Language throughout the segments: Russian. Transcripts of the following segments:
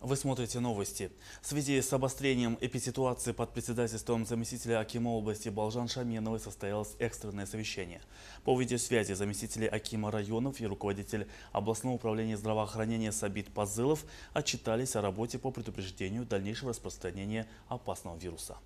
Вы смотрите новости. В связи с обострением эписитуации под председательством заместителя Акима области Балжан Шаменовой состоялось экстренное совещание. По видеосвязи заместители Акима районов и руководитель областного управления здравоохранения Сабит Пазылов отчитались о работе по предупреждению дальнейшего распространения опасного вируса.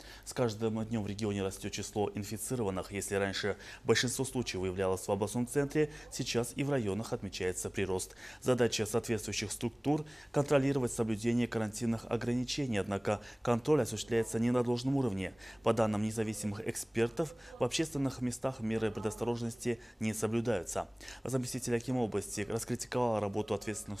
С каждым днем в регионе растет число инфицированных. Если раньше большинство случаев выявлялось в областном центре, сейчас и в районах отмечается прирост. Задача соответствующих структур – контролировать соблюдение карантинных ограничений. Однако контроль осуществляется не на должном уровне. По данным независимых экспертов, в общественных местах меры предосторожности не соблюдаются. Заместитель Аким области раскритиковал работу ответственных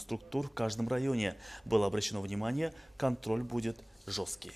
структур в каждом районе. Было обращено внимание, контроль будет жесткий.